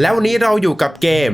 แล้ววันนี้เราอยู่กับเกม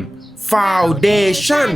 Foundation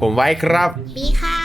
ผมไว้ครับปีค่ะ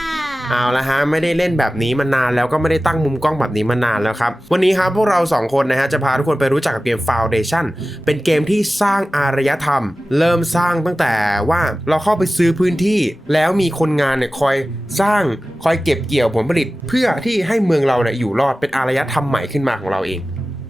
เอาละฮะไม่ได้เล่นแบบนี้มานานแล้วก็ไม่ได้ตั้งมุมกล้องแบบนี้มานานแล้วครับ วันนี้ครับพวกเราสองคนนะฮะจะพาทุกคนไปรู้จักกับเกม Foundation เป็นเกมที่สร้างอารยธรรม เริ่มสร้างตั้งแต่ว่าเราเข้าไปซื้อพื้นที่แล้วมีคนงานเนี่ยคอยสร้างคอยเก็บเกี่ยวผลผลิต เพื่อที่ให้เมืองเราเนี่ยอยู่รอดเป็นอารยธรรมใหม่ขึ้นมาของเราเอง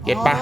เก็ตปะ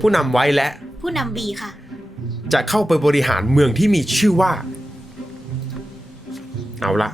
ผู้นำไว้และ ผู้นำบีค่ะ จะเข้าไปบริหารเมืองที่มีชื่อว่า เอาละ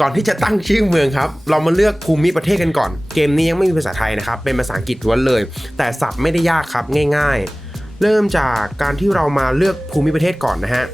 ก่อนที่จะตั้งชื่อเมืองครับ เรามาเลือกภูมิประเทศกันก่อน เกมนี้ยังไม่มีภาษาไทยนะครับ เป็นภาษาอังกฤษล้วนเลย แต่ศัพท์ไม่ได้ยากครับง่าย ๆ เริ่มจากการที่เรามาเลือกภูมิประเทศก่อนนะฮะ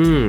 อืม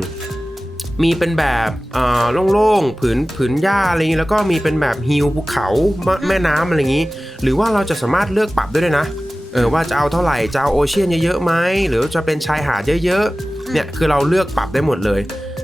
มีเป็นแบบเอ่อโล่งๆ ผืนผืนหญ้าอะไรอย่างนี้ แล้วก็มีเป็นแบบฮิลภูเขามะแม่น้ำอะไรอย่างนี้ หรือว่าเราจะสามารถเลือกปรับด้วยด้วยนะเออว่าจะเอาเท่าไหร่จะเอาโอเชียนเยอะๆไหมหรือจะเป็นชายหาดเยอะๆเนี่ยคือเราเลือกปรับได้หมดเลย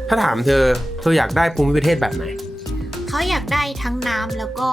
ถ้าถามเธอเธออยากได้ภูมิประเทศแบบไหนเขาอยากได้ทั้งน้ำแล้วก็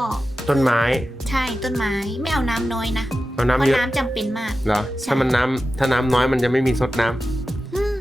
ต้นไม้ใช่ต้นไม้ไม่เอาน้ำน้อยนะเอาเพน้ำราะเยอะน้ำจำเป็นมากเหรอใช่ถ้ามันน้ำถ้าน้ำน้อยมันจะไม่มีซดน้ำอืม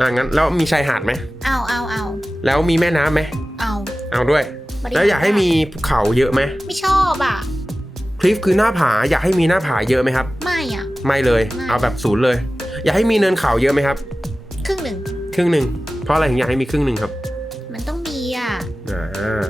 อ่างั้นแล้วมีชายหาดไหมเอาเอาเอาแล้วมีแม่น้ำไหมเอาเอาด้วยบริแล้วอยากให้มีภูเขาเยอะไหมไม่ชอบอะ คลิฟคือหน้าผาอยากให้มีหน้าผาเยอะไหมครับ ไม่อะ ไม่เลย ไม่ เอาแบบศูนย์เลย อยากให้มีเนินเขาเยอะไหมครับ ครึ่งหนึ่งครึ่งหนึ่งเพราะอะไรถึงอยากให้มีครึ่งหนึ่งครับมันต้องมีอะอ่า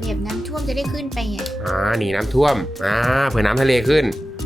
เรียบน้ำท่วมจะได้ขึ้นไปไง อ่าหนีน้ำท่วมอ่าเผื่อน้ำทะเลขึ้น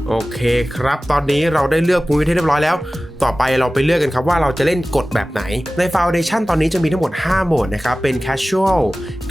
โอเคครับ ตอนนี้เราได้เลือกภูมิประเทศเรียบร้อยแล้ว ต่อไปเราไปเลือกกันครับว่าเราจะเล่นกฎแบบไหน ใน Foundation ตอนนี้จะมีทั้งหมด 5 โหมดนะครับ เป็น Casual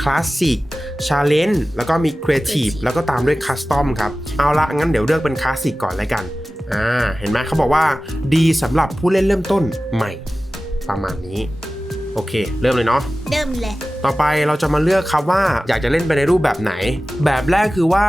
Classic Challenge แล้วก็มี Creative แล้วก็ตามด้วย Custom ครับ เอาละงั้นเดี๋ยวเลือกเป็น Classic ก่อนเลยกัน อ่า เห็นไหมเขาบอกว่าดีสำหรับผู้เล่นเริ่มต้นใหม่ประมาณนี้ โอเค เริ่มเลยเนาะ เดิมแหละต่อไปเราจะมาเลือกครับว่าอยากจะเล่นไปในรูปแบบไหน แบบแรกคือว่า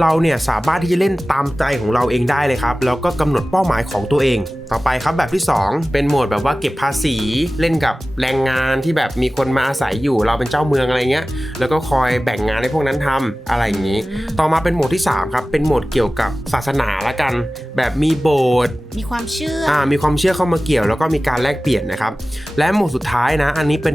เราเนี่ยสามารถที่จะเล่นตามใจของเราเองได้เลยครับ แล้วก็กำหนดเป้าหมายของตัวเองต่อไปครับแบบที่ 2 เป็นโหมดแบบว่าเก็บภาษีเล่นกับแรงงานที่แบบมีคนมาอาศัยอยู่เราเป็นเจ้าเมืองอะไรเงี้ยแล้วก็คอยแบ่งงานให้พวกนั้นทำอะไรอย่างนี้อืมต่อมาเป็นโหมดที่ 3 ครับเป็นโหมดเกี่ยวกับศาสนาละกัน แบบมีโบสถ์มีความเชื่อออ่ามีความเชื่อเข้ามาเกี่ยวแล้วก็มีการแลกเปลี่ยนนะครับ และโหมดสุดท้ายนะ อันนี้เป็น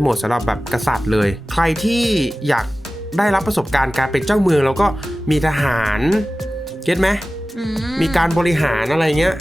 โหมดสำหรับแบบกษัตริย์เลย ใครที่อยากได้รับประสบการณ์การเป็นเจ้าเมืองแล้วก็มีทหารเก็ตไหมอืมีการบริหารอะไรเงี้ย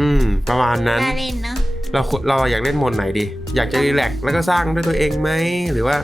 อืม ประมาณนั้น น่าเล่นเนอะเราเราอยากเล่นโหมดไหนดี อยากจะรีแลกซ์แล้วก็สร้างด้วยตัวเองไหมหรือว่า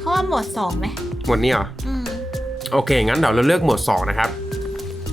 เพราะว่าหมวดสองไหมโหมดนี้เหรออืมโอเค งั้นเดี๋ยวเราเลือกโหมด2นะครับ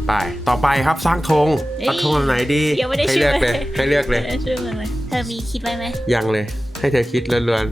ไป ต่อไปครับสร้างธงเอ้ยเอาธงแบบไหนดียังไม่ได้ให้ชื่อเลือกเลยเลยให้เลือกเลย ชื่อเมืองเลยเธอมีคิดไว้ไหมยังเลย ให้เธอคิดล้วน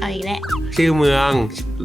เอาอีกแล้วๆชื่อเมือง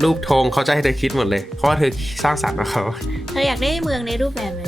รูปธงเขาจะให้เธอคิดหมดเลย เพราะว่าเธอสร้างสรรค์มาเขา เธออยากได้เมืองในรูปแบบไหน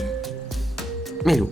ไม่รู้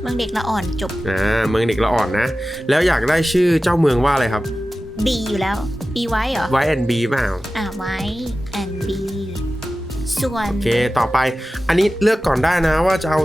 เมืองเด็กละอ่อนจบอ่าเมืองเด็กละอ่อนนะ แล้วอยากได้ชื่อเจ้าเมืองว่าอะไรครับ B อยู่แล้ว B ไว้เหรอ Y and B เปล่าอ่าไว้ and B ส่วนโอเคต่อไป อันนี้เลือกก่อนได้นะว่าจะเอา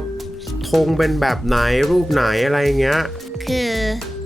ธงเป็นแบบไหนรูปไหนอะไรเงี้ย คือ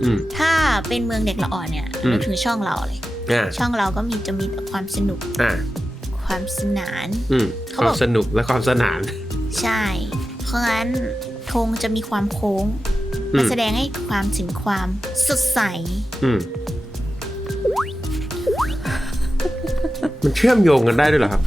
อืมถ้าเป็นเมืองเด็กละอ่อนเนี่ยอืมนึกถึงช่องเราเลยอ่าช่องเราก็มีจะมีแต่ความสนุกอ่าความสนานอืมเขาคบวาอกมสนุกและความสนาน ใช่ เพราะงั้น ธงจะมีความโค้งอืมมันแสดงให้ความถึงความสดใส อืม มันเชื่อมโยงกันได้ด้วยเหรอครับ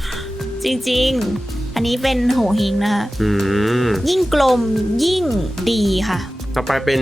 จริง ๆ อันนี้เป็นโหหิงนะคะอืม ยิ่งกลมยิ่งดีค่ะ ต่อไปเป็น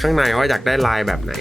ข้างในว่าอยากได้ลายแบบไหน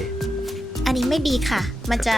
อันนี้ไม่ดีค่ะ มันจะ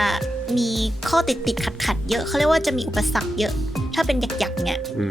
มีข้อติดติดขัดขัดๆเยอะเขาเรียกว่าจะมีอุปสรรคเยอะ ถ้าเป็นหยักๆเนี่ย อื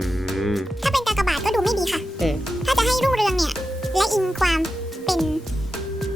ม ถ้าเป็นกากบาทก็ดูไม่ดีค่ะเออถ้าจะให้รุ่งเรืองเนี่ย และอิงความเป็น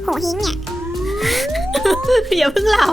โหหิงเนี่ย อย่าเพิ่งเล่า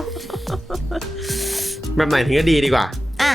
แบบไหนถึงจะดีดีกว่า อะ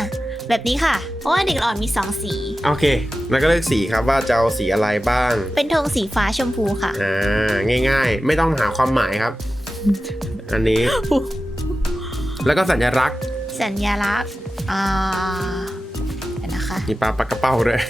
แบบนี้ค่ะ เพราะว่าเด็กอ่อนมีสองสี โอเค แล้วก็เลือกสีครับว่าจะเอาสีอะไรบ้าง เป็นธงสีฟ้าชมพูค่ะ อ่า ง่ายๆ ไม่ต้องหาความหมายครับ อันนี้ แล้วก็สัญลักษณ์สัญลักษณ์อ่าเดี๋ยวนะคะ มีปลาปลากระเป้าด้วย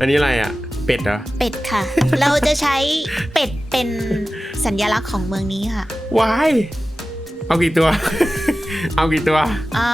อันนี้อะไรอะ เป็ดเหรอ เป็ดค่ะ เราจะใช้เป็ดเป็นสัญลักษณ์ของเมืองนี้ค่ะว้าย เอากี่ตัว เอากี่ตัวอ่า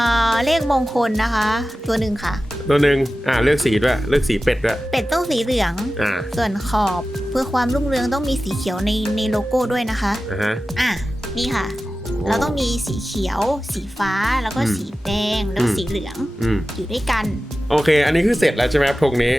เลขมงคลนะคะ ตัวหนึ่งค่ะ ตัวหนึ่งอ่าเลือกสีด้วย เลือกสีเป็ดด้วย เป็ดต้องสีเหลือง อ่า ส่วนขอบเพื่อความรุ่งเรืองต้องมีสีเขียวในในโลโก้ด้วยนะคะ อ่าฮะ อะ นี่ค่ะ เราต้องมีสีเขียว สีฟ้าแล้วก็อืมสีแดงแล้วก็อืมสีเหลืองอืมอยู่ด้วยกัน โอเค อันนี้คือเสร็จแล้วใช่ไหมครับธงนี้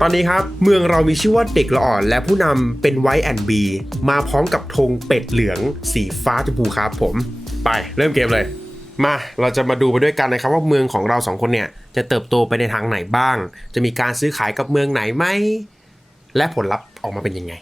ตอนนี้ครับเมืองเรามีชื่อว่าเด็กละอ่อน และผู้นำเป็นไวท์แอนด์บีมาพร้อมกับธงเป็ดเหลือง สีฟ้าชมพูครับผมไปเริ่มเกมเลยมาเราจะมาดูไปด้วยกันนะครับว่าเมืองของเราสองคนเนี่ยจะเติบโตไปในทางไหนบ้าง จะมีการซื้อขายกับเมืองไหนไหม และผลลัพธ์ออกมาเป็นยังไง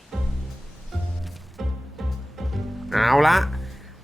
เอาละ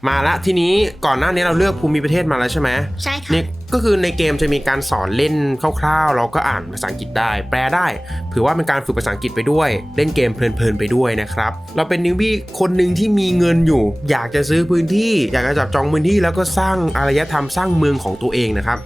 มาละทีนี้ก่อนหน้านี้เราเลือกภูมิประเทศมาแล้วใช่ไหมใช่ค่ะนี่ก็คือในเกมจะมีการสอนเล่นคร่าวๆ เราก็อ่านภาษาอังกฤษได้ แปลได้ถือว่าเป็นการฝึกภาษาอังกฤษไปด้วย เล่นเกมเพลินๆไปด้วยนะครับ เราเป็นนิวบี้คนหนึ่งที่มีเงินอยู่ อยากจะซื้อพื้นที่ อยากจะจับจองพื้นที่แล้วก็สร้างอารยธรรมสร้างเมืองของตัวเองนะครับ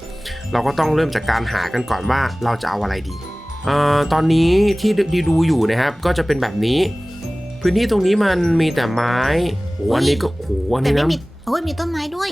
เราก็ต้องเริ่มจากการหากันก่อนว่าเราจะเอาอะไรดีเอ่อตอนนี้ที่ดีดูอยู่นะครับก็จะเป็นแบบนี้ พื้นที่ตรงนี้มันมีแต่ไม้โอ้โหอันนี้ก็โอ้โหอันแต่นี้ไม่นะมีโอ้ยมีต้นไม้ด้วย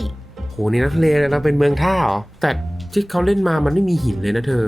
โหนี่นักทะเลเราเป็นเมืองท่าเหรอแต่ที่เขาเล่นมามันไม่มีหินเลยนะเธอ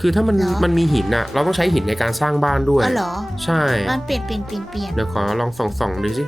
คือถ้ามันเหรอ มันมีหินอะเราต้องใช้หินในการสร้างบ้านด้วย อ๋อเหรอใช่ มันเปลี่ยนเปลี่ยนเปลี่ยนเปลี่ยนเดี๋ยวขอลองส่องส่องๆดูสิ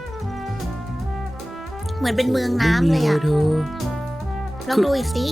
เหมือนเป็นเมืองน้ำเลยไม่มีอะเธอ ลองคือดูอีกสิ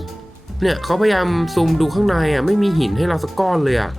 เนี่ยเขาพยายามซูมดูข้างในอะไม่มีหินให้เราสักก้อนเลยอะ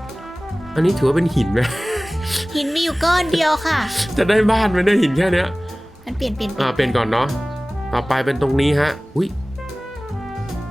อันนี้ถือว่าเป็นหินไหม หินมีอยู่ก้อนเดียวค่ะจะได้บ้านไหมเนี่ยหินแค่เนี้ยมันเปลี่ยนเปลี่ยนอ่าเป็นก่อนเนาะต่อไปเป็นตรงนี้ฮะอุ้ย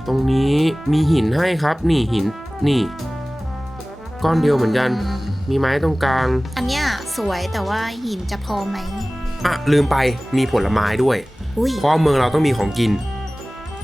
ตรงนี้มีหินให้ครับ นี่หินนี่ ก้อนเดียวเหมือนกันมีไม้ตรงกลาง อันเนี้ยสวยแต่ว่าหินจะพอไหมอะลืมไปมีผลไม้ด้วย อุ้ยเพราะว่าเมืองเราต้องมีของกิน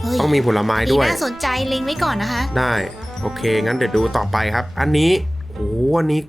เฮ้ยต้องมีผลไม้ด้วย น่าสนใจเล็งไว้ก่อนนะคะ ได้ โอเค งั้นเดี๋ยวดูต่อไปครับ อันนี้โอ้โหอันนี้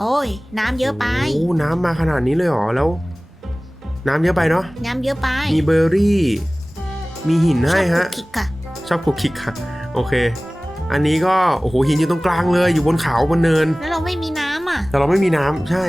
โอ้ย น้ำเยอะไป โอ้น้ำมาขนาดนี้เลยเหรอ แล้ว น้ำเยอะไปเนาะ น้ำเยอะไปมีเบอร์รี่ มีหินให้ฮะ ชอบคุกคิกอะชอบคุกคิกค่ะ โอเค อันนี้ก็ โอ้โห หินอยู่ตรงกลางเลย อยู่บนเขาบนเนิน แล้วเราไม่มีน้ำอะ แต่เราไม่มีน้ำใช่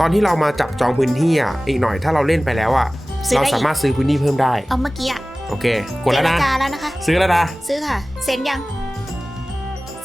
ตอนที่เรามาจับจองพื้นที่อะ อีกหน่อยถ้าเราเล่นไปแล้วอะ ซื้อเราได้อีก สามารถซื้อพื้นที่เพิ่มได้ เอาเมื่อกี้อะโอเค กดแล้วนะเจรจาแล้วนะคะ ซื้อแล้วนะ ซื้อค่ะ เซ็นยัง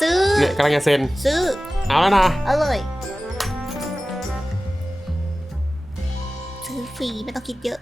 ซื้อ เนี่ยกำลังจะเซ็น ซื้อ เอาแล้วนะ เอาเลย ซื้อฟรีไม่ต้องคิดเยอะ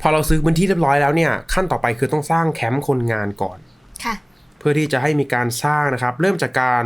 พอเราซื้อพื้นที่เรียบร้อยแล้วเนี่ย ขั้นต่อไปคือต้องสร้างแคมป์คนงานก่อนค่ะ เพื่อที่จะให้มีการสร้างนะครับ เริ่มจากการ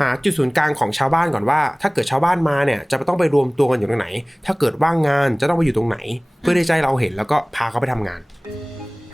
หาจุดศูนย์กลางของชาวบ้านก่อนว่า ถ้าเกิดชาวบ้านมาเนี่ยจะต้องไปรวมตัวกันอยู่ตรงไหน ถ้าเกิดว่างงานจะต้องไปอยู่ตรงไหน เพื่อที่จะให้เราเห็นแล้วก็พาเขาไปทำงาน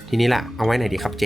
ทีนี้แหละเอาไว้ไหนดีครับเจ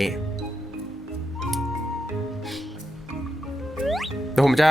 เดี๋ยวผมจะ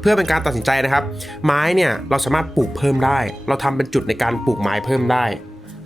เพื่อเป็นการตัดสินใจนะครับ ไม้เนี่ยเราสามารถปลูกเพิ่มได้ เราทำเป็นจุดในการปลูกไม้เพิ่มได้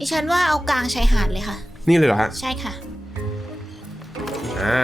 ดิฉันว่าเอากลางชายหาดเลยค่ะ นี่เลยเหรอฮะใช่ค่ะอ่า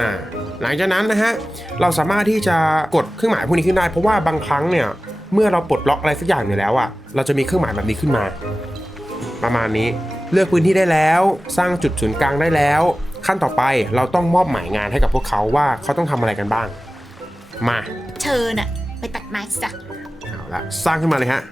หลังจากนั้นนะฮะเราสามารถที่จะกดเครื่องหมายพวกนี้ขึ้นได้ เพราะว่าบางครั้งเนี่ยเมื่อเราปลดล็อกอะไรสักอย่างอยู่แล้วอะเราจะมีเครื่องหมายแบบนี้ขึ้นมา ประมาณนี้เลือกพื้นที่ได้แล้ว สร้างจุดศูนย์กลางได้แล้ว ขั้นต่อไปเราต้องมอบหมายงานให้กับพวกเขาว่าเขาต้องทำอะไรกันบ้าง มา เชิญอะ ไปตัดไม้สักเอาละสร้างขึ้นมาเลยฮะ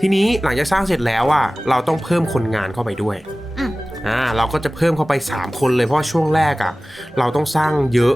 ทีนี้หลังจากสร้างเสร็จแล้วอะเราต้องเพิ่มคนงานเข้าไปด้วยอืมอ่าเราก็จะเพิ่มเข้าไป 3 คนเลยเพราะว่าช่วงแรกอะ่ะเราต้องสร้างเยอะ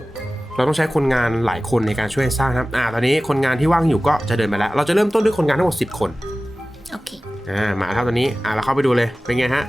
เราต้องใช้คนงานหลายคนในการช่วยสร้างนะครับอ่าตอนนี้คนงานที่ว่างอยู่ก็จะเดินไปแล้ว เราจะเริ่มต้นด้วยคนงานทั้งหมด10 คนโอเคอ่ามาครับตอนนี้อ่าเราเข้าไปดูเลยเป็นไงฮะ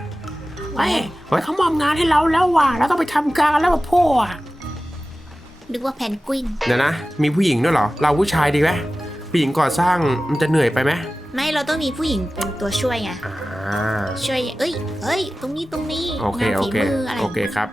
เฮ้ยเฮ้ยเขามอบงานให้เราแล้วว่ะเราต้องไปทำการแล้วว่ะพ่ออะ นึกว่าแพนกวิน เดี๋ยวนะ มีผู้หญิงด้วยเหรอ เราผู้ชายดีไหมผู้หญิงก่อสร้างมันจะเหนื่อยไปไหมไม่เราต้องมีผู้หญิงเป็นตัวช่วยไงอ่าช่วยเอ้ยเอ้ย ตรงนี้ตรงนี้โอเคงานโอฝีเคมืออะไรโอเคครับ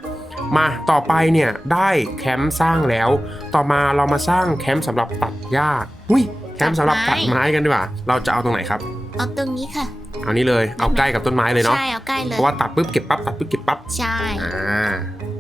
มาต่อไปเนี่ยได้แคมป์สร้างแล้ว ต่อมาเรามาสร้างแคมป์สำหรับตัดหญ้าอุ้ยแคมป์สำหรับตัดไม้กันดีกว่าเราจะเอาตรงไหนครับ เอาตรงนี้ค่ะ เอานี้เลยเอาใกล้กับต้นไม้เลยเนาะใช่เอาใกล้เลเพยราะว่าตัดปุ๊บเก็บปั๊บตัดปุ๊บเก็บปั๊บใช่อ่า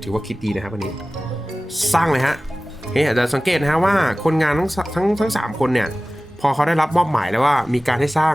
ถือว่าคิดดีนะครับวันนี้ สร้างเลยฮะเฮ้ยอาจจะสังเกตนะฮะว่าคนงานทั้งสทั้งทั้งสามคนเนี่ยพอเขาได้รับมอบหมายแล้วว่ามีการให้สร้าง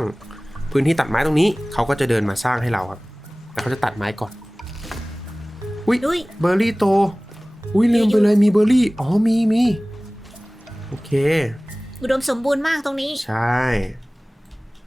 พื้นที่ตัดไม้ตรงนี้ เขาก็จะเดินมาสร้างให้เราครับแต่เขาจะตัดไม้ก่อนอุ้ยดุยเบอร์รี่โตอุ้ยลืมไปเลยมีเบอร์รี่อ๋อมีมีโอเค อุดมสมบูรณ์มากตรงนี้ใช่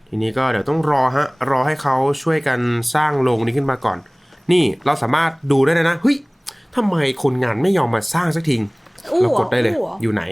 ทีนี้ก็เดี๋ยวต้องรอฮะรอให้เขาช่วยกันสร้างโรงนี้ขึ้นมาก่อน นี่เราสามารถดูได้เลยนะเฮ้ย ทำไมคนงานไม่ยอมมาสร้างสักทีอู้เรากดได้เลยอู้อยู่ไหน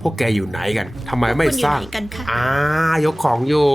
พวกแกอยู่ไหนกันทำไมไม่คุณอยู่สร้างไหนกันคะอ่ายกของอยู่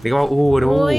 เรียกว่าอู้ดูโอ้ย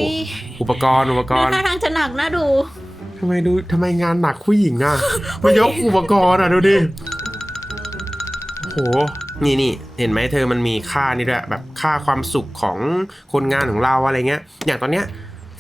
อุปกรณ์อุปกดูรณ์ท่าทางจะหนักน่าดูทำไมดูทำไมงานหนักผู้หญิงอะมายกอุปกรณ์อะดูดิโหนี่นี่เห็นไหมเธอมันมีค่านี่ด้วยแบบค่าความสุขของคนงานของเราอะไรเงี้ย อย่างตอนเนี้ย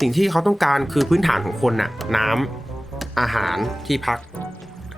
สิ่งที่เขาต้องการคือพื้นฐานของคนน่ะ น้ำ อาหารที่พัก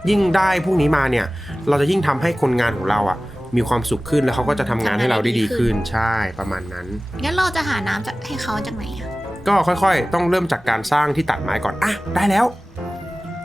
ยิ่งได้พวกนี้มาเนี่ย เราจะยิ่งทำให้คนงานของเราอะ มีความสุขขึ้นแล้วเขาก็จะทำงานให้เราได้ดีขึ้นใช่ประมาณนั้นงั้นเราจะหาน้ำจากให้เขาจากไหนอะก็ค่อยๆ ต้องเริ่มจากการสร้างที่ตัดไม้ก่อนอะได้แล้ว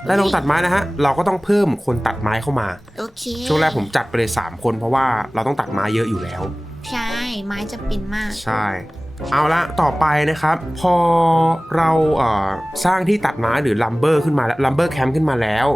ได้ลงตัดไม้นะฮะ เราก็ต้องเพิ่มคนตัดไม้เข้ามาโอเคช่วงแรกผมจัดไปเลย3คนเพราะว่าเราต้องตัดไม้เยอะอยู่แล้ว ใช่ไม้จะเป็นมาก ใช่ เอาละต่อไปนะครับ พอเราเอ่อสร้างที่ตัดไม้หรือลัมเบอร์ขึ้นมาแล้วลัมเบอร์แคมป์ขึ้นมาแล้ว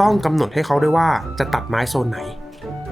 ต้องกำหนดให้เขาด้วยว่าจะตัดไม้โซนไหน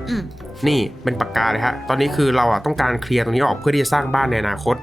อืมนี่เป็นปากกาเลยฮะ ตอนนี้คือเราอะต้องการเคลียร์ตรงนี้ออกเพื่อที่จะสร้างบ้านในอนาคต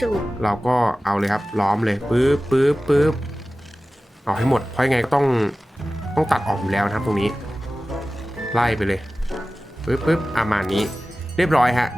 ถูกเราก็เอาเลยครับ ล้อมเลยปึ๊บปึ๊บปึ๊บเอาให้หมด เพราะยังไงก็ต้องต้องตัดออกอยู่แล้วนะครับตรงนี้ ไล่ไปเลยปึ๊บปึ๊บอามาณนี้ เรียบร้อยฮะ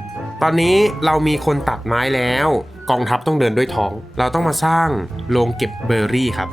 ตอนนี้เรามีคนตัดไม้แล้ว กองทัพต้องเดินด้วยท้อง เราต้องมาสร้างโรงเก็บเบอร์รี่ครับ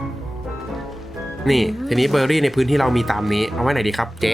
นี่ทีนี้เบอร์รี่ในพื้นที่เรามีตามนี้ เอาไว้ไหนดีครับเจ๊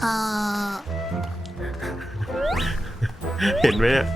เอ่อเห็นไหมเนี่ย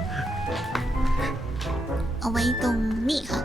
เอาไว้ตรงนี้ค่ะ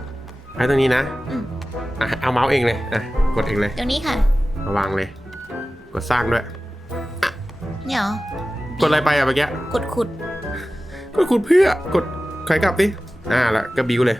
ไว้ตรงนี้นะอืม อะเอาเมาส์เองเลยอะกดเองเลยตรงนี้ค่ะ มาวางเลย กดสร้างด้วย เนี่ยเหรอ กดอะไรไปอะเมื่อกี้กดขุดกดคุณเพื่อกดใครกลับดิอ่าแล้วก็บิวเลย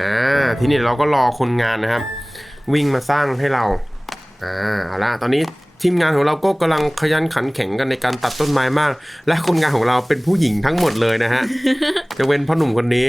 อ่าทีนี้เราก็รอคนงานนะครับ วิ่งมาสร้างให้เราอ่าเอาละตอนนี้ทีมงานของเราก็กำลังขยันขันแข็งกันในการตัดต้นไม้มาก และคนงานของเราเป็นผู้หญิงทั้งหมดเลยนะฮะ จะเว้นพ่อหนุ่มคนนี้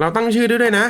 เราตั้งชื่อด้วยด้วยนะ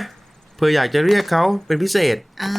เพื่ออยากจะเรียกเขาเป็นพิเศษอ่า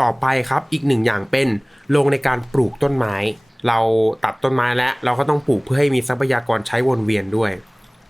ต่อไปครับอีกหนึ่งอย่างเป็นลงในการปลูกต้นไม้ เราตัดต้นไม้แล้วเราก็ต้องปลูกเพื่อให้มีทรัพยากรใช้วนเวียนด้วย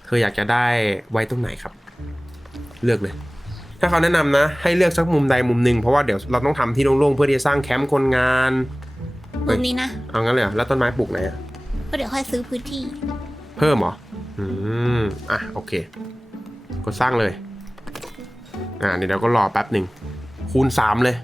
เธออยากจะได้ไว้ตรงไหนครับ เลือกเลย ถ้าเขาแนะนำนะ ให้เลือกสักมุมใดมุมหนึ่งเพราะว่าเดี๋ยวเราต้องทำที่โล่งๆเพื่อที่จะสร้างแคมป์คนงานเฮ้มุยมนี้นะเอางั้นเลยเหรอแล้วต้นไม้ปลูกไหนอะก็เดี๋ยวค่อยซื้อพื้นที่ เพิ่มเหรออืมอะโอเคกดสร้างเลยอ่าเดี๋ยวเราก็รอแป๊บหนึ่งคูณ3เลย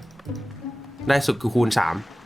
ได้สุดคือคูณ3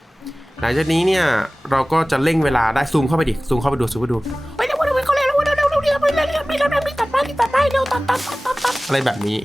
หลังจากนี้เนี่ยเราก็จะเร่งเวลาได้ซูมเข้าไปดิซูมเข้าไปดูซูมไปดูไปเร็วเร็วเขาเร็วเร็วเร็วเร็วเร็วไเร็วเร็วไปเร็วไปตัดไปตัดไปเร็วตัดตัดตัดตัดอะไรแบบนี้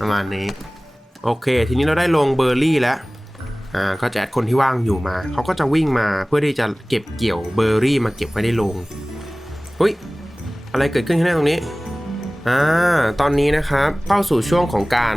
ประมาณนี้ โอเค ทีนี้เราได้ลงเบอร์รี่แล้วอ่าก็จะแอดคนที่ว่างอยู่มาเขาก็จะวิ่งมาเพื่อที่จะเก็บเกี่ยวเบอร์รี่มาเก็บไว้ในโรงเฮ้ยอะไรเกิดขึ้นข้างหน้าตรงนี้อ่าตอนนี้นะครับเข้าสู่ช่วงของการ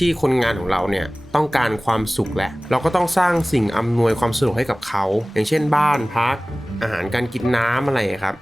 ที่คนงานของเราเนี่ยต้องการความสุขแล้วเราก็ต้องสร้างสิ่งอำนวยความสะดวกให้กับเขา อย่างเช่นบ้านพัก อาหารการกินน้ำอะไรครับ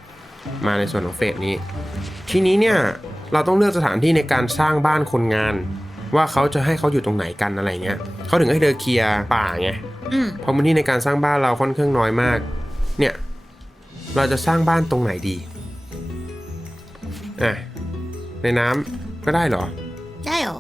มาในส่วนของเฟสนี้ ทีนี้เนี่ยเราต้องเลือกสถานที่ในการสร้างบ้านคนงาน ว่าเขาจะให้เขาอยู่ตรงไหนกันอะไรเงี้ยเขาถึงให้เธอเคลียร์ป่าไงอืมเพราะพื้นที่ในการสร้างบ้านเราค่อนข้างน้อยมาก เนี่ยเราจะสร้างบ้านตรงไหนดีอะในน้ำก็ได้เหรอ ได้เหรอ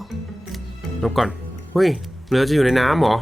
ลบก่อนเฮ้ยเรือจะอยู่ในน้ำเหรอ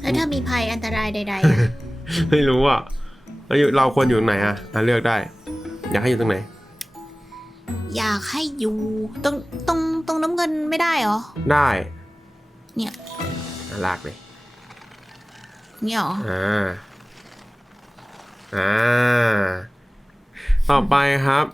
แล้วถ้ามีภัยอันตรายใดๆอะไม่รู้อะเราอยู่เราควรอยู่ตรงไหนอะอะเลือกได้ อยากให้อยู่ตรงไหน อยากให้อยู่ตรงตรงตรงน้ำเงินไม่ได้เหรอ ได้เนี่ย อะลากเลย เนี่ยเหรอ อ่า อ่า ต่อไปครับ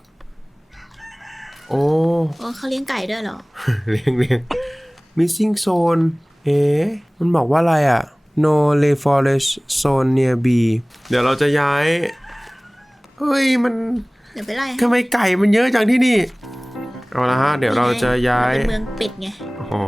โอ้โอ้เขาเลี้ยงไก่ด้วยเหรอเรียงเรียง missing zone เอ๊ะมันบอกว่าอะไรอะ no reforest zone near B เดี๋ยวเราจะย้าย เฮ้ย มันเดี๋ยวไปไล่ทำไมไก่มันเยอะจังที่นี่ เอาละฮะ เดี๋ยวเราจะย้ายเป็นเมืองเป็ดไงอ๋อ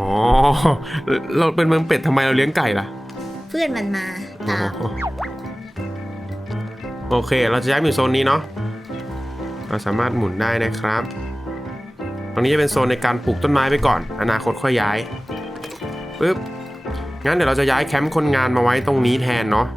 เราเป็นเมืองเป็ดทำไมเราเลี้ยงไก่ล่ะ เพื่อนมันมาตามโอเค เราจะย้ายมาอยู่โซนนี้เนาะ เราสามารถหมุนได้นะครับต รงนี้จะเป็นโซนในการปลูกต้นไม้ไปก่อน อนาคตค่อยย้ายปึ๊บงั้นเดี๋ยวเราจะย้ายแคมป์คนงานมาไว้ตรงนี้แทนเนาะ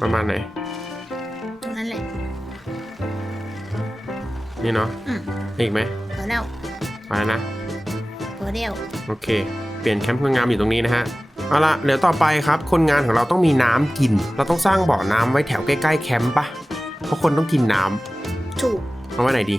ประมาณไหนตรงนั้นแหละนี่เนาะอืมอีกไหมพอแล้วไปแล้วนะ พอเดียวโอเค เปลี่ยนแคมป์คนงานอยู่ตรงนี้นะฮะ เอาละเดี๋ยวต่อไปครับ คนงานของเราต้องมีน้ำกิน เราต้องสร้างบ่อน้ำไว้แถวใกล้ๆแคมป์ปะเพราะคนต้องกินน้ำ ถูกเอาไว้ไหนดี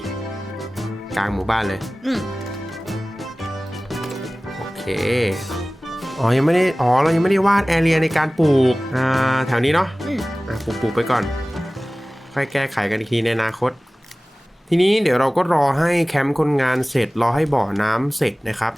กลางหมู่บ้านเลย อืมโอเค อ๋อ ยังไม่ได้ อ๋อ เรายังไม่ได้วาดแอเรียในการปลูก อ่า แถวนี้เนาะ อืมอะปลูกปลูกไปก่อน ค่อยแก้ไขกันอีกทีในอนาคต ทีนี้เดี๋ยวเราก็รอให้แคมป์คนงานเสร็จ รอให้บ่อน้ำเสร็จนะครับ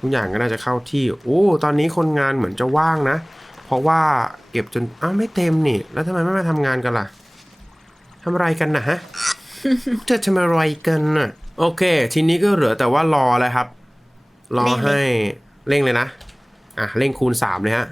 ทุกอย่างก็น่าจะเข้าที่ โอ้ ตอนนี้คนงานเหมือนจะว่างนะ เพราะว่าเก็บจน อ้าวไม่เต็มนี่ แล้วทำไมไม่มาทำงานกันล่ะ ทำอะไรกันนะฮะเธอทำอะไรกันน่ะ โอเค ทีนี้ก็เหลือแต่ว่ารอแล้วครับ รอให้เร่งเลยนะ อะเร่งคูณ3เลยฮะ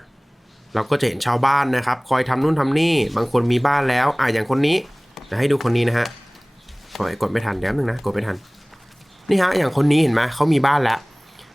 เราก็จะเห็นชาวบ้านนะครับ คอยทำนู่นทำนี่ บางคนมีบ้านแล้ว อะอย่างคนนี้เดี๋ยวให้ดูคนนี้นะฮะโอ้ยกดไม่ทันเดี๋ยวนึงนะ กดไม่ทัน นี่ฮะ อย่างคนนี้เห็นไหมเขามีบ้านแล้ว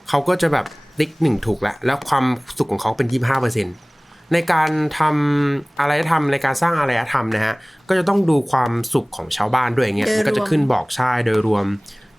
เขาก็จะแบบติ๊กหนึ่งถูกแล้ว แล้วความสุขของเขาเป็น25% ในการทำอารยธรรมในการสร้างอารยธรรมนะฮะก็จะต้องดูความสุขของชาวบ้านด้วยอย่างเงี้ยโดยรวมมันก็จะขึ้นบอกใช่โดยรวม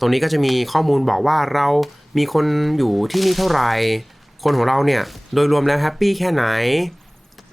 ตรงนี้ก็จะมีข้อมูลบอกว่าเรามีคนอยู่ที่นี่เท่าไหร่คนของเราเนี่ยโดยรวมแล้วแฮปปี้แค่ไหน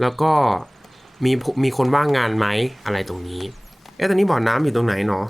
แล้วก็มีมีคนว่างงานไหมอะไรตรงนี้เอ๊ะตอนนี้บ่อน้ำอยู่ตรงไหนเนาะ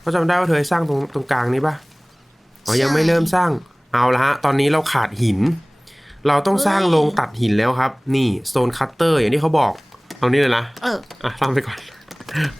เขาจำได้ว่าเธอสร้างตรงตรงกลางนี้ปะอ๋อยังไม่เริ่มสร้างเอาละฮะ ตอนนี้เราขาดหิน เราต้องสร้างโรงตัดหินแล้วครับ นี่โซนคัตเตอร์อย่างที่เขาบอก เอานี้เลยนะ เออ อะสร้างไปก่อน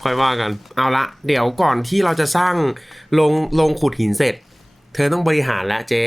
ค่อยว่ากัน เอาละ เดี๋ยวก่อนที่เราจะสร้างโรงโรงขุดหินเสร็จ เธอต้องบริหารแล้วเจ๊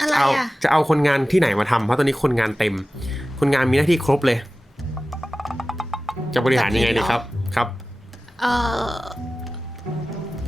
อะไรเอาอะจะเอาคนงานที่ไหนมาทำเพราะตอนนี้คนงานเต็ม คนงานมีหน้าที่ครบเลย จะบริหารยังไงดีครับ ครับ เอ่อ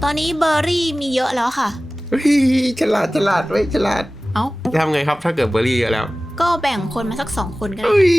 ตอนนี้เบอร์รี่มีเยอะแล้วค่ะ เฮ้ยฉลาดฉลาดไว้ยฉลาด เอ้า ทำไงครับถ้าเกิดเบอร์รี่เยอะแล้วก็แบ่งคนมาสักสองคนก็ได้เฮ้ย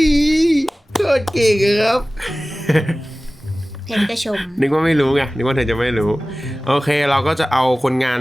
โคตรเก่งอะครับ เพนก็ชม นึกว่าไม่รู้ไง นึกว่าเธอจะไม่รู้ โอเค เราก็จะเอาคนงาน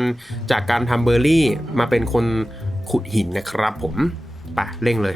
จากการทำเบอร์รี่มาเป็นคนขุดหินนะครับผมไปเร่งเลย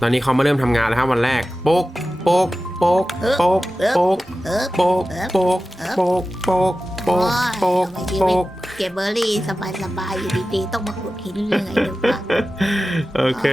ตอนนี้เขามาเริ่มทำงานแล้วครับวันแรก โป๊ก โป๊ก โป๊ก โป๊ก โป๊กเออโป๊ก โป๊ก โป๊ก โป๊ก โปกโปกโปกเก็บเบอร์รี่สบายสบายๆอยู่ดีๆต้องมาขุดหินเรื่องไงดูว่าโอเค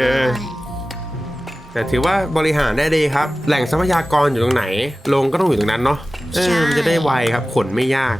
แต่ถือว่าบริหารได้ดีครับ แหล่งทรัพยากรอยู่ตรงไหน ลงก็ต้องอยู่ตรงนั้นเนาะเออมันจะได้ไวครับขนไม่ยาก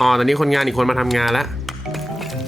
อ๋อตอนนี้คนงานอีกคนมาทำงานแล้ว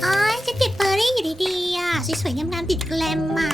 อ๋อจะเก็บเบอร์รี่อยู่ดีๆอะสวยๆงามๆติดแกลมอะ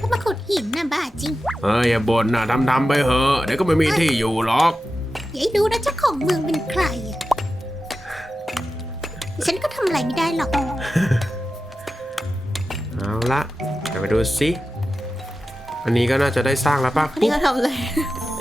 ก็มาขุดหินน่ะบ้าจริงเอออย่าบ่นนะดำๆไปเหอะเดี๋ยวก็ไม่มีที่อยู่หรอกอย่าดูนะเจ้าของเมืองเป็นใครอะ ฉันก็ทำอะไรไม่ได้หรอก เอาละเดี๋ยวไปดูสิอันนี้ก็น่าจะได้สร้างแล้วป่ะคนนี้เขาทำเลย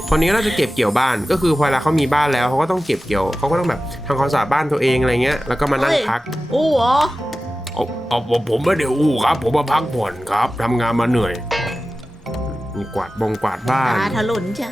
คนนี้ก็น่าจะเก็บเกี่ยวบ้าน ก็คือพอเวลาเขามีบ้านแล้วเขาก็ต้องเก็บเกี่ยวเขาก็ต้องแบบทำความสะอาดบ้านตัวเองอะไรเงี้ยแล้วก็มานั่งพักโอ้โหเอาเอาผมผมไม่ได้อู้ครับ ผมมาพักผ่อนครับทำงานมาเหนื่อยมีกวาดบงกวาดบ้าน ตาถลุนจ้ะ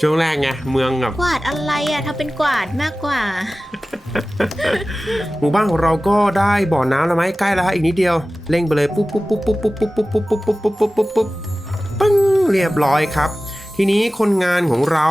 ช่วงแรกไงเมืองแบบกวาดอะไรอะถ้าเป็นกวาดมากกว่า หมู่บ้านของเราก็ได้บ่อน้ำแล้วไหมใกล้แล้วฮะอีกนิดเดียวเร่งไปเลยปุ๊บปุ๊บปุ๊บปุ๊บปุ๊บปุ๊บปุ๊บปุ๊บปุ๊บปุ๊บปุ๊บปุ๊บปุ๊บปุ๊บปึ้งเรียบร้อยครับ ทีนี้คนงานของเรา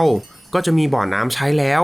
ก็จะมีบ่อน้ำใช้แล้ว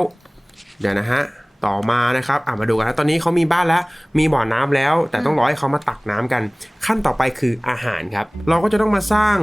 เดี๋ยวนะฮะต่อมานะครับอะมาดูกันนะตอนนี้เขามีบ้านแล้ว มีบ่อน้ำแล้ว แต่ต้องรอให้เขามาตักน้ำกัน ขั้นต่อไปคืออาหารครับ เราก็จะต้องมาสร้าง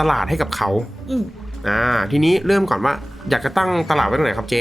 ตลาดให้กับเขาอืมอ่าทีนี้เริ่มก่อนว่าอยากจะตั้งตลาดไว้ตรงไหนครับเจ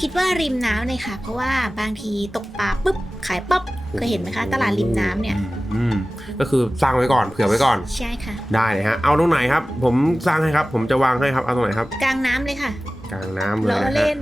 คิดว่าริมน้ำเลยค่ะ เพราะว่าบางทีตกปลาปุ๊บขายปั๊บเคยเห็นไหมคะตลาดริมน้ำเนี่ย อืมก็คือสร้างไว้ก่อนเผื่อไว้ก่อน ใช่ค่ะ ได้เลยฮะ เอาตรงไหนครับ ผมสร้างให้ครับ ผมจะวางให้ครับ เอาตรงไหนครับ กลางน้ำเลยค่ะ กลางน้ำเลยล้อนะฮะเล่น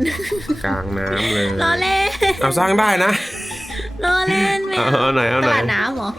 กลางน้ำเลย ล้อเล่นเอาสร้างได้นะ ล้อเล่นไม่เอาเอาเอาไหนเอาตไหนลาดน้ำเหรอ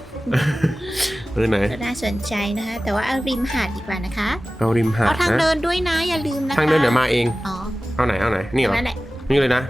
เอาไหน ก็น่าสนใจนะคะ แต่ว่าเอาริมหาดดีกว่านะคะ เอาริมหาดเอาทางนะเดินด้วยนะอย่าลืมนะคะทางเดินเดี๋ยวมาเอง อ๋อเอาไหนเอาไหนนี่เหรอ นั่นแหละ นี่เลยนะ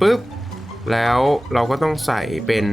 ปึ๊บแล้วเราก็ต้องใส่เป็น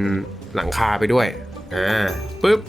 หลังคาไปด้วยอ่าปึ๊บ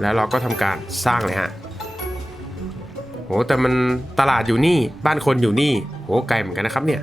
แล้วเราก็ทำการสร้างเลยฮะโหแต่มันตลาดอยู่นี่บ้านคนอยู่นี่โหไกลเหมือนกันนะครับเนี่ย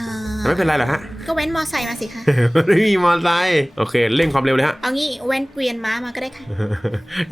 อ่าแต่ไม่เป็นไรหรอกฮะ ก็เว้นมอไซค์มาสิคะไม่มีมอไซค์โอเคเร่งความเร็วเลยฮะ เอางี้เว้นเกวียนม้ามาก็ได้ค่ะ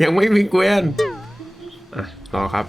ยังไม่มีเกวียนอะรอครับ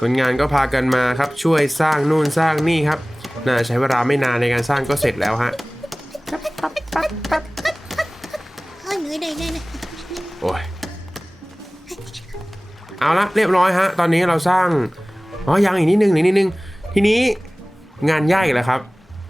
คนงานก็พากันมาครับช่วยสร้างนู่นสร้างนี่ครับ น่าใช้เวลาไม่นานในการสร้างก็เสร็จแล้วฮะเอยเหนื่อยเหนื่อยเหนื่ยโอ้ยเอาละเรียบร้อยฮะ ตอนนี้เราสร้างอ๋อยังอีกนิดนึงอีกนิดนึงทีนี้งานยากอีกแล้วครับ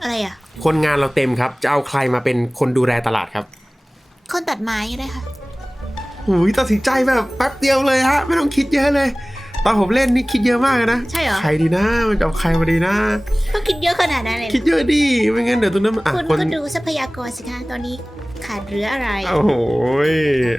อะไรอะ คนงานเราเต็มครับ จะเอาใครมาเป็นคนดูแลตลาดครับ คนตัดไม้ก็ได้ค่ะหูยตัดสินใจแบบแป๊บเดียวเลยฮะ ไม่ต้องคิดเยอะเลย ตอนผมเล่นนี่คิดเยอะมากเลยนะใช่เหรอ ใครดีนะมันจะเอาใครมาดีนะ ต้องคิดเยอะขนาดนั้นเลยคิดเยอะดิไม่งั้นเดี๋ยวตรงนั้นมันอะคุณคนก็ดูทรัพยากรสิคะตอนนี้ขาดเรืออะไรโอ้โหย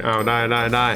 เอาได้ได้ได้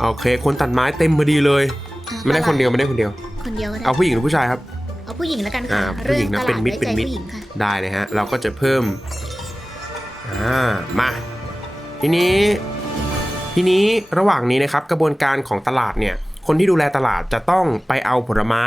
โอเคคนตัดไม้เต็มพอดีเลย อะไม่ได้คนเดียวไม่ได้คนเดียว คนเดียวก็ได้เอาผู้หญิงหรือผู้ชายครับ เอาผู้หญิงแล้วกันอ่าค่ะผู้หญิงนะรื่องตลาดเป็นมิตรไว้ใจเป็นมิตร ผู้หญิงค่ะได้เลยฮะ เราก็จะเพิ่ม อ่า มา ทีนี้ ทีนี้ระหว่างนี้นะครับ กระบวนการของตลาดเนี่ย คนที่ดูแลตลาดจะต้องไปเอาผลไม้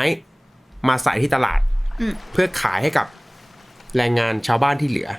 มาใส่ที่ตลาดอืมเพื่อขายให้กับแรงงานชาวบ้านที่เหลือ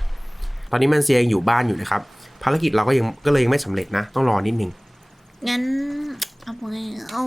ตอนนี้มันเซียยังอยู่บ้านอยู่นะครับ ภารกิจเราก็ยังก็เลยยังไม่สำเร็จนะ ต้องรอนิดนึง งั้นเอาไงเอา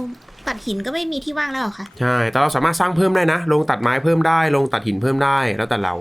ตัดหินก็ไม่มีที่ว่างแล้วเหรอคะใช่ แต่เราสามารถสร้างเพิ่มได้นะ ลงตัดไม้เพิ่มได้ ลงตัดหินเพิ่มได้ แล้วแต่เรา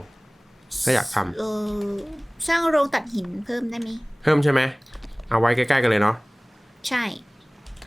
ถ้าอยากทำเออสร้างโรงตัดหินเพิ่มได้ไหมเพิ่มใช่ไหมเอาไว้ใกล้ๆกันเลยเนาะใช่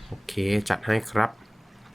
โอเคจัดให้ครับ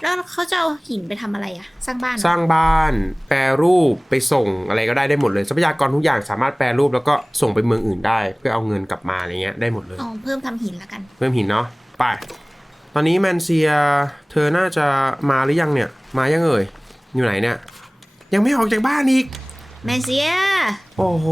แล้วเขาจะเอาหินไปทำอะไรอะสร้างบ้านเหรอสร้างบ้านแปรรูปไปส่งอะไรก็ได้ได้หมดเลยทรัพยากรทุกอย่างสามารถแปรรูปแล้วก็ส่งไปเมืองอื่นได้ เพื่อเอาเงินกลับมาอะไรเงี้ยได้หมดเลย เอาเพิ่มทำหินแล้วกัน เพิ่มหินเนาะไป ตอนนี้แมนเซียเธอน่าจะมาหรือยังเนี่ย มายังเอ่ยอยู่ไหนเนี่ย ยังไม่ออกจากบ้านอีก แมนเซียโอ้โห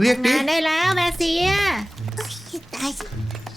เรียกดิงานได้แล้วแมนเซียตาย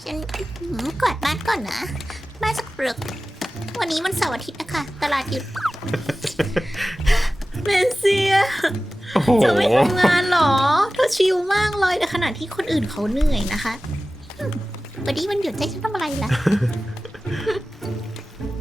ฉันหืมกวาดบ้านก่อนนะ บ้านสักเปลือกวันนี้มันเสาร์อาทิตย์นะคะ ตลาดหยุดแมนเซียโอ้โหเธอไม่ทำงานเหรอเธอชิลมากเลยในขณะที่คนอื่นเขาเหนื่อยนะคะวันนี้มันหยุดใจฉันทำอะไรล่ะ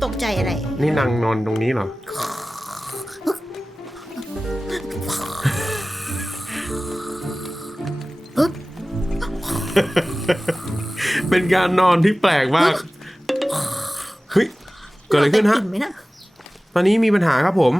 ตกใจอะไร นี่นางนอนตรงนี้เหรอ เป็นการนอนที่แปลกมาก เฮ้ย เกิดอะไรขึ้นฮะเต็มอิ่มไหมนะตอนนี้มีปัญหาครับผม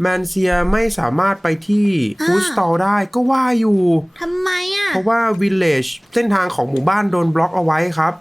แมนเซียไม่สามารถไปที่อ่า ฟู้ดสตอร์ได้ก็ว่าอยู่ ทำไมอะ เพราะว่าวิลเลจเส้นทางของหมู่บ้านโดนบล็อกเอาไว้ครับ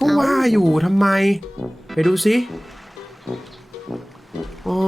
ก็ว่าอยู่ทำไม ไปดูสิอ๋อ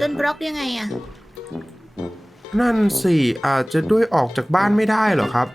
โดนบล็อกยังไงอะ นั่นสิ อาจจะด้วยออกจากบ้านไม่ได้เหรอครับ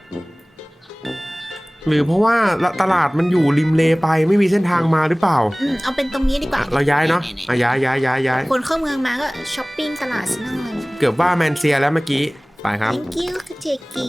หรือเพราะว่าตลาดมันอยู่ริมเลไปไม่มีเส้นทางมาหรือเปล่า อืมเอาเป็นตรงนี้ดีกว่าอะเราย้ายเนาะอะย้ายย้ายย้ายย้ายคนเข้าเมืองมาก็ช้อปปิ้งตลาดซะหน่อย เกือบว่าแมนเซียแล้วเมื่อกี้ ไปครับ thank you ค่ะเจกี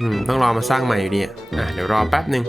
อืมต้องรอมาสร้างใหม่อยู่ดีอะอะเดี๋ยวรอแป๊บหนึ่ง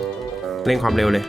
เร่งความเร็วเลย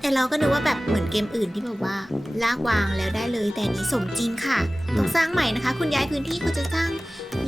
แต่เราก็นึกว่าแบบเหมือนเกมอื่นที่แบบว่า ลากวางแล้วได้เลยแต่อันนี้สมจริงค่ะต้องสร้างใหม่นะคะ คุณย้ายพื้นที่คุณจะสร้าง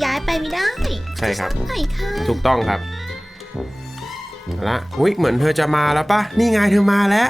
ย้ายไปไม่ได้ใช่ครับสร้างใหม่ค่ะ ถูกต้องครับ เอาละอุ้ยเหมือนเธอจะมาแล้วปะนี่ไงเธอมาแล้ว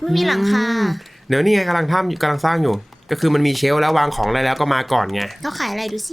ไม่มีหลังคาอืมเดี๋ยวนี่ไงกำลังทำอยู่กำลังสร้างอยู่ ก็คือมันมีเชลฟ์แล้ววางของอะไรแล้วก็มาก่อนไงเขาขายอะไรดูสิ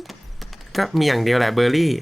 ก็มีอย่างเดียวแหละเบอร์รี่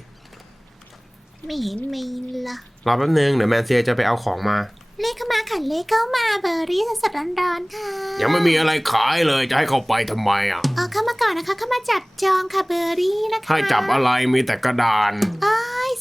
ไม่เห็นมีละรอแป๊บนึงเดี๋ยวแมนเซียจะไปเอาของมา เลขเข้ามาค่ะเลขเข้ามาเบอร์รี่สดๆร้อนๆค่ะยังไม่มีอะไรขายเลยจะให้เข้าไปทำไมอะเออเข้ามาก่อนนะคะ เข้ามาจับจองค่ะเบอร์รี่นะคะให้จับอะไรมีแต่กระดานอ้ายเ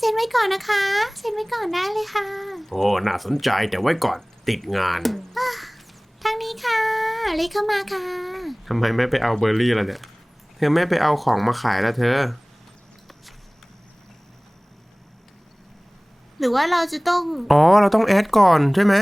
ซ็นไว้ก่อนนะคะ เซ็นไว้ก่อนได้เลยค่ะ โอ้ น่าสนใจแต่ไว้ก่อนติดงาน ทางนี้ค่ะ เลขเข้ามาค่ะ ทำไมไม่ไปเอาเบอร์รี่ล่ะเนี่ย เธอไม่ไปเอาของมาขายแล้วเธอ หรือว่าเราจะต้อง อ๋อ เราต้องแอดก่อนใช่ไหม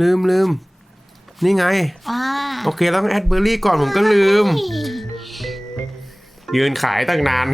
ลืมลืม นี่ไง อ่าโอเคเราต้องแอดเบอร์รี่ก่อนผมก็ลืม ยืนขายตั้งนาน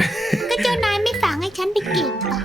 ให้ฉันไปเก็บอะ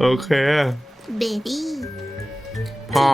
โอเค เบบี้พอ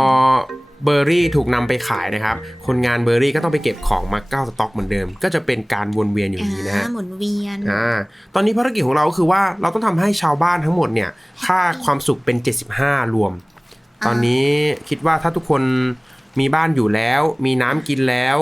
เบอร์รี่ถูกนำไปขายนะครับ คนงานเบอร์รี่ก็ต้องไปเก็บของมาเก้าสต็อกเหมือนเดิม ก็จะเป็นการวนเวียนอยู่อย่างนี้นะฮะ อ่าหมุนเวียน อ่า ตอนนี้ภารกิจของเราก็คือว่าเราต้องทำให้ชาวบ้านทั้งหมดเนี่ย ค่าความสุขเป็น 75 รวม ตอนนี้คิดว่าถ้าทุกคนมีบ้านอยู่แล้ว มีน้ำกินแล้ว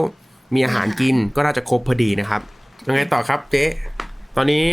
มีอาหารกินก็น่าจะครบพอดีนะครับ ยังไงต่อครับเจ๊ ตอนนี้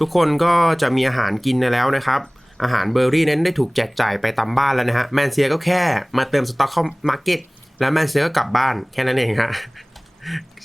ทุกคนก็จะมีอาหารกินแล้วนะครับ อาหารเบอร์รี่นั้นได้ถูกแจกจ่ายไปตามบ้านแล้วนะฮะแมนเซียก็แค่มาเติมสต็อกเข้ามาร์เก็ตแล้วแมนเซียก็กลับบ้านแค่นั้นเองฮะ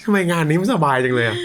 ทำไมงานนี้มันสบายจังเลยอะ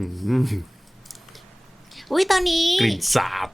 อืมอุ้ยตอนนี้กลิ่นสาบ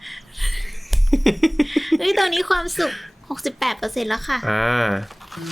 อุ้ยตอนนี้ความสุข 68%แล้วค่ะ อ่า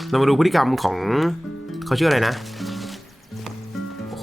เรามาดูพฤติกรรมของเขาชื่ออะไรนะ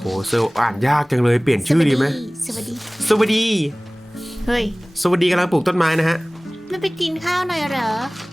โอ้โหเซลอ่านยากจังเลยเปลี่ยนชื่อดีไหมสวัสดี สวัสดี เฮ้ย สวัสดีกำลังปลูกต้นไม้นะฮะ ไม่ไปกินข้าวหน่อยเหรอ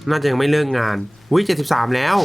น่าจะยังไม่เลิกงานวิเจ็ดสิบสามแล้ว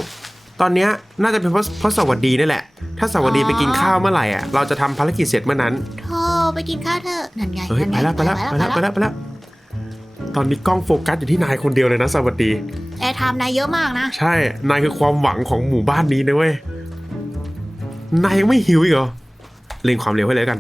ตอนเนี้ยน่าจะเป็นเพราะเพราะสวัสดีนี่แหละ ถ้าสวัสดีอ๋อ ไปกินข้าวเมื่อไหร่อะ เราจะทำภารกิจเสร็จเมื่อนั้นโทรไปกินข้าวเถอะนั่นไงเฮ้ยนั่นไปงแล้วไปแล้วไปแล้วไปแล้วไปแล้ว ตอนนี้กล้องโฟกัสอยู่ที่นายคนเดียวเลยนะสวัสดี แอร์ไทม์นายเยอะมากนะ ใช่ นายคือความหวังของหมู่บ้านนี้นะเว้ย นายยังไม่หิวอีกเหรอ เล่นความเร็วให้เลยกัน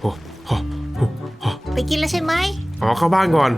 โอ้โหโอ้โหไปกินแล้วใช่ไหมอ๋อเข้าบ้านก่อน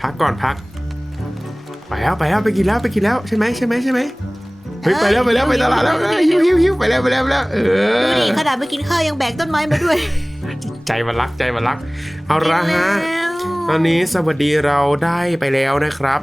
พักก่อนพัก ไปแล้วไปแล้วไปกินแล้วไปกินแล้วใช่ไหมใช่ไหมใช่ไหมเฮ้ยไปแล้วไปแล้วไปตลาดแล้วเอ้ยหิวหิวหิวไปแล้วไปแล้วไปแล้วเอดูอดิขนาดไปกินข้าวยังแบกต้นไม้มาด้วย ใจมันรักใจมันรัก เอาละฮะแล้วตอนนี้สวัสดีเราได้ไปแล้วนะครับ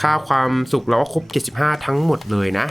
ค่าความสุขเราก็ครบ 75 ทั้งหมดเลยนะ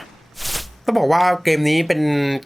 ต้องบอกว่าเกมนี้เป็น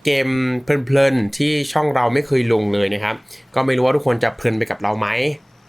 เกมเพลินๆที่ช่องเราไม่เคยลงเลยนะครับ ก็ไม่รู้ว่าทุกคนจะเพลินไปกับเราไหม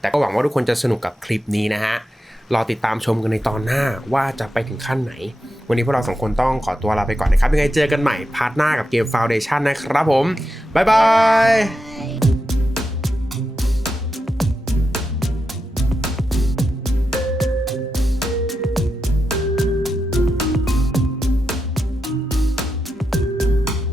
แต่ก็หวังว่าทุกคนจะสนุกกับคลิปนี้นะฮะ รอติดตามชมกันในตอนหน้าว่าจะไปถึงขั้นไหน วันนี้พวกเราสองคนต้องขอตัวลาไปก่อนนะครับยังไงเจอกันใหม่พาร์ทหน้ากับเกม Foundation นะครับผม บ๊ายบาย